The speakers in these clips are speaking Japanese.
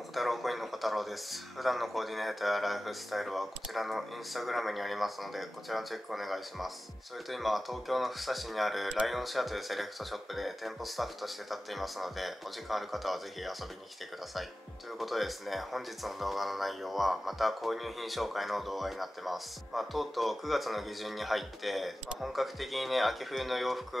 小太郎コインの小太郎です普段のコーディネートやライフスタイルはこちらのインスタグラムにありますのでこちらのチェックお願いしますそれと今東京の福生市にあるライオンシアというセレクトショップで店舗スタッフとして立っていますのでお時間ある方はぜひ遊びに来てくださいということでですね本日の動画の内容はまた購入品紹介の動画になってますまあ、とうとう9月の下旬に入って、まあ、本格的にね秋冬の洋服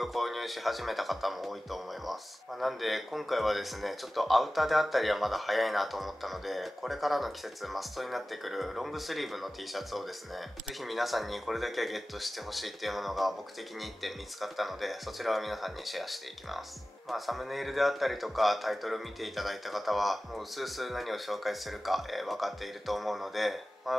を購入し始めた方も多いと思います、まあ、なんで今回はですねちょっとアウターであったりはまだ早いなと思ったのでこれからの季節マストになってくるロングスリーブの T シャツをですね是非皆さんにこれだけはゲットしてほしいっていうものが僕的に1点見つかったのでそちらを皆さんにシェアしていきます。まあ、サムネイルであったりとかタイトルを見ていただいた方はもううすうす何を紹介するか、えー、分かっていると思うので前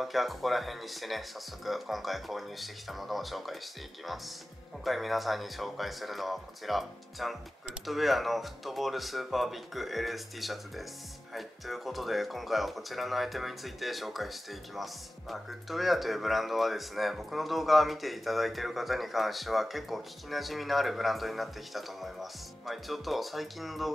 置きはここら辺にしてね早速今回購入してきたものを紹介していきます。今回皆さんに紹介するのはこちら。じゃん。グッドウェアのフットボールスーパービッグ LST シャツです。はいということで今回はこちらのアイテムについて紹介していきます、まあ、グッドウェアというブランドはですね僕の動画を見ていただいている方に関しては結構聞きなじみのあるブランドになってきたと思います、まあ、一応と最近の動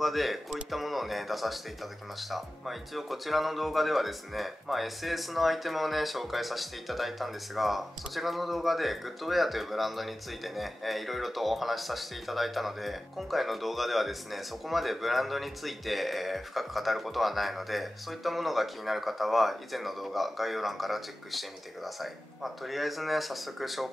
画でこういったものをね出させていただきました、まあ、一応こちらの動画ではですね、ま SS のアイテムをね紹介させていただいたんですがそちらの動画でグッドウェアというブランドについてね、えー、いろいろとお話しさせていただいたので今回の動画ではですねそこまでブランドについて、え、深く語ることははないのでそういったものが気になる方は以前の動画概要欄からチェックしてみてください、まあ、とりあえずね早速紹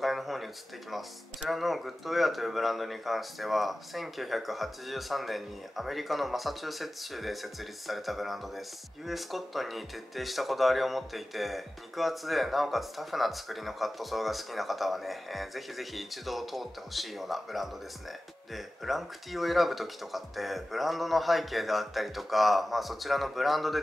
介の方に移っていきます。こちらのグッドウェアというブランドに関しては1983年にアメリカのマサチューセッツ州で設立されたブランドです。US コットンに徹底したこだわりを持っていて肉厚でなおかつタフな作りのカットソーが好きな方はね、えー、ぜひぜひ一度通ってほしいようなブランドですね。でブランクティーを選ぶ時とかってブランドの背景であったりとか、まあ、そちらののブランドで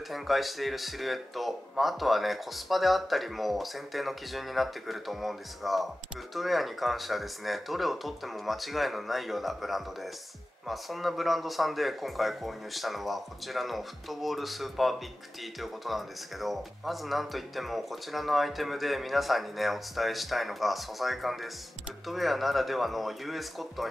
展開しているシルエット、まあ、あとはねコスパであったりも選定の基準になってくると思うんですがグッドウェアに関してはですねどれをとっても間違いのないようなブランドです。まあ、そんなブランドさんで今回購入したのはこちらのフットボールスーパービッグ T ということなんですけどまず何といってもこちらのアイテムで皆さんにねお伝えしたいのが素材感です。グットウェアならではの US コットン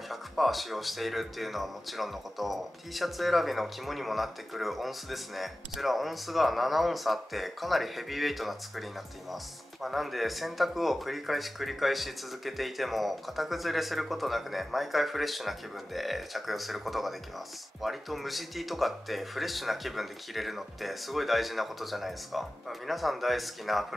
100%使用しているっていうのはもちろんのこと。T シャツ選びの肝にもなってくるオンスですね。こちらオンスが7オンスあってかなりヘビーウェイトな作りになっています。まあ、なんで洗濯を繰り返し繰り返し続けていても型崩れすることなくね毎回フレッシュな気分で着用することができます。割と無地 T とかってフレッシュな気分で着れるのってすごい大事なことじゃないですか、まあ、皆さん大好きなプ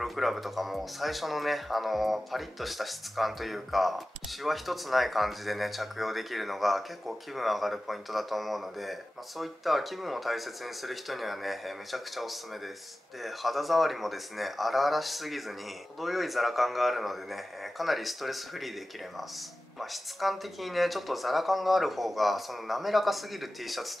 ロクラブとかも最初のねあのパリッとした質感というかシワ一つない感じでね着用できるのが結構気分上がるポイントだと思うので、まあ、そういった気分を大切にする人にはねめちゃくちゃおすすめです。で肌触りもですね荒々しすぎずに程よいザラ感があるのでねかなりストレスフリーで切れます。まあ、質感的にねちょっとザラ感がある方がその滑らかすぎる T シャツ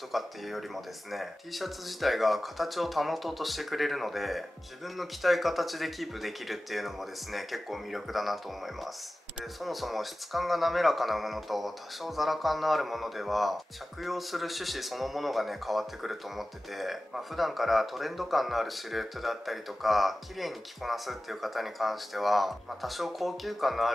とかっていうよりもですね T シャツ自体が形を保とうとしてくれるので自分の着たい形でキープできるっていうのもですね結構魅力だなと思います。でそもそも質感が滑らかなものと多少ザラ感のあるものでは着用する趣旨そのものがね変わってくると思ってて、まあ、普段からトレンド感のあるシルエットだったりとか綺麗に着こなすっていう方に関しては、まあ、多少高級感のあ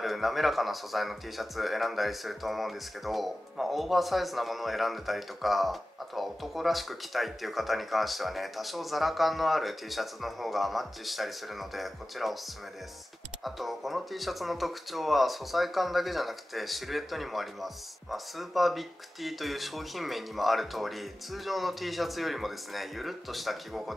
る滑らかな素材の T シャツ選んだりすると思うんですけど、まあ、オーバーサイズなものを選んでたりとかあとは男らしく着たいっていう方に関してはね多少ザラ感のある T シャツの方がマッチしたりするのでこちらおすすめです。あとこの T シャツの特徴は素材感だけじゃなくてシルエットにもあります、まあ、スーパービッグ T という商品名にもある通り通常の T シャツよりもですねゆるっとした着心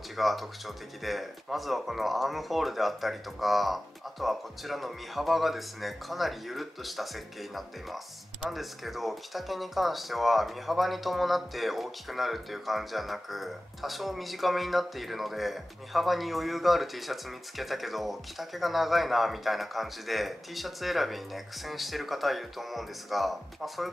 地が特徴的でまずはこのアームホールであったりとかあとはこちらの身幅がですねかなりゆるっとした設計になっています。なんですけど着丈に関しては身幅に伴って大きくなるっていう感じじゃなく多少短めになっているので身幅に余裕がある T シャツ見つけたけど着丈が長いなみたいなみたいな感じで T シャツ選びにね苦戦してる方いると思うんですが、まあ、そういう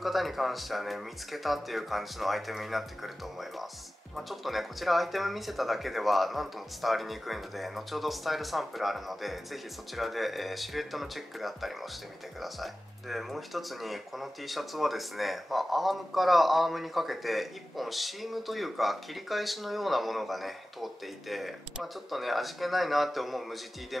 方に関してはね見つけたっていう感じのアイテムになってくると思います。まあ、ちょっとねこちらアイテム見せただけでは何とも伝わりにくいので後ほどスタイルサンプルあるので是非そちらで、えー、シルエットのチェックであったりもしてみてください。でもう一つにこの T シャツはですね、まあ、アームからアームにかけて1本シームというか切り返しのようなものがね通っていて、まあ、ちょっとね味気ないなって思う無地 T で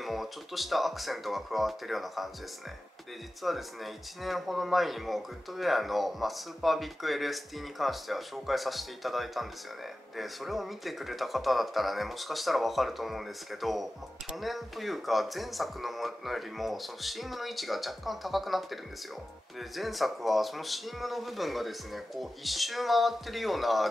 もちょっとしたアクセントが加わってるような感じですね。で実はですね1年ほど前にもグッドウェアの、まあ、スーパービッグ LST に関しては紹介させていただいたんですよね。でそれを見てくれた方だったらねもしかしたらわかると思うんですけど、まあ、去年というか前作のものよりもそのシームの位置が若干高くなってるんですよ。で前作はそのシームの部分がですねこう一周回ってるような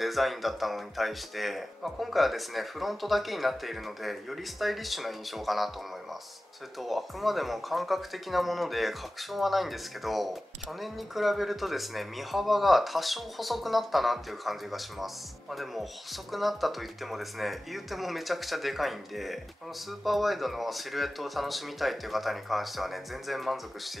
デザインだったのに対して、まあ、今回はですねフロントだけになっているのでよりスタイリッシュな印象かなと思います。それとあくまでも感覚的なもので確証はないんですけど去年に比べるとですね身幅が多少細くなったなっていう感じがします、まあ、でも細くなったといってもですね言うてもめちゃくちゃでかいんでこのスーパーワイドのシルエットを楽しみたいっていう方に関してはね全然満足して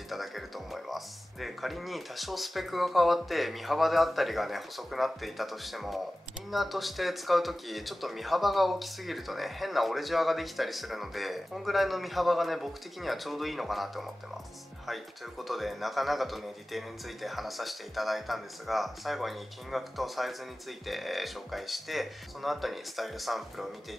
いただけると思います。で仮に多少スペックが変わって身幅であったりがね細くなっていたとしてもインナーとして使う時ちょっと身幅が大きすぎるとね変な折れじわができたりするのでこんぐらいの身幅がね僕的にはちょうどいいのかなって思ってます。はい。ということでなかなかとねディテールについて話させていただいたんですが最後に金額とサイズについて、紹介してその後にスタイルサンプルを見てい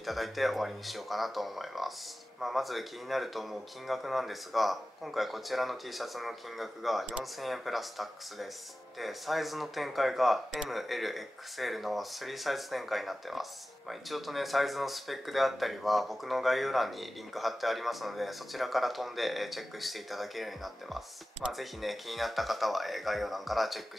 ただいて終わりにしようかなと思います。まあ、まず気になると思う金額なんですが今回こちらの T シャツの金額が4000円プラスタックスです。でサイズの展開が MLXL の3サイズ展開になってます。まあ、一応とねサイズのスペックであったりは僕の概要欄にリンク貼ってありますのでそちらから飛んでチェックしていただけるようになってます。まあ是非ね気になった方は概要欄からチェック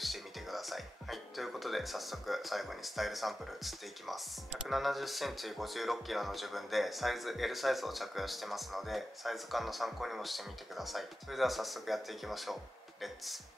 してみてください。はいということで早速最後にスタイルサンプル移っていきます。170cm 56キロの自分でサイズ L サイズを着用してますのでサイズ感の参考にもしてみてください。それでは早速やっていきましょう。レッツ。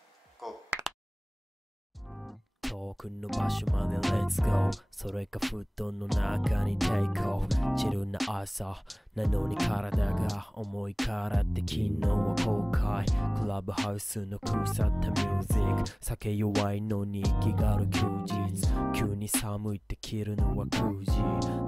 遠くの場所まで。Let's go それか布団の中に Take off チルな朝。なのに体が重いからって昨日は後悔。クラブハウスの腐ったミュージック。酒弱いのに気軽休日。急に寒いって着るのは9時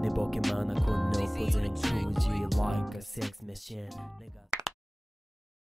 寝ぼけまなこの午前9時 Like a sex machine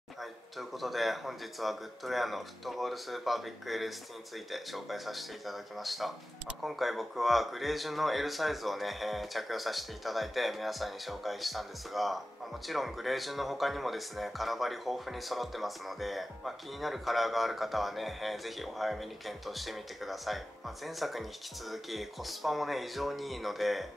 はい、ということで本日はグッドウェアのフットボールスーパービッグ LST について紹介させていただきました、ま、今回僕はグレージュの L サイズをね、えー、着用させていただいて皆さんに紹介したんですが、ま、もちろんグレージュの他にもですねカラバリ豊富に揃ってますので、ま、気になるカラーがある方はね、えー、ぜひお早めに検討してみてください、ま前作に引き続きコスパもね異常にいいので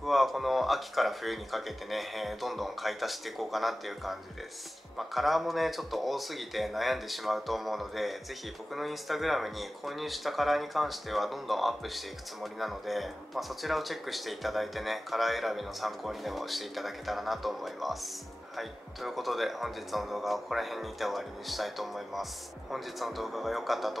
僕はこの秋から冬にかけてね、え、どんどん買い足していこうかなっていう感じです。まあ、カラーもねちょっと多すぎて悩んでしまうと思うので是非僕のインスタグラムに購入したカラーに関してはどんどんアップしていくつもりなので、まあ、そちらをチェックしていただいてねカラー選びの参考にでもしていただけたらなと思います。はい、ということで本日の動画はここら辺にて終わりにしたいと思います。本日の動画が良かったと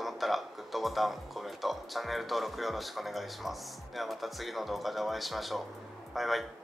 思ったらグッドボタンコメントチャンネル登録よろしくお願いします。ではまた次の動画でお会いしましょう。バイバイ。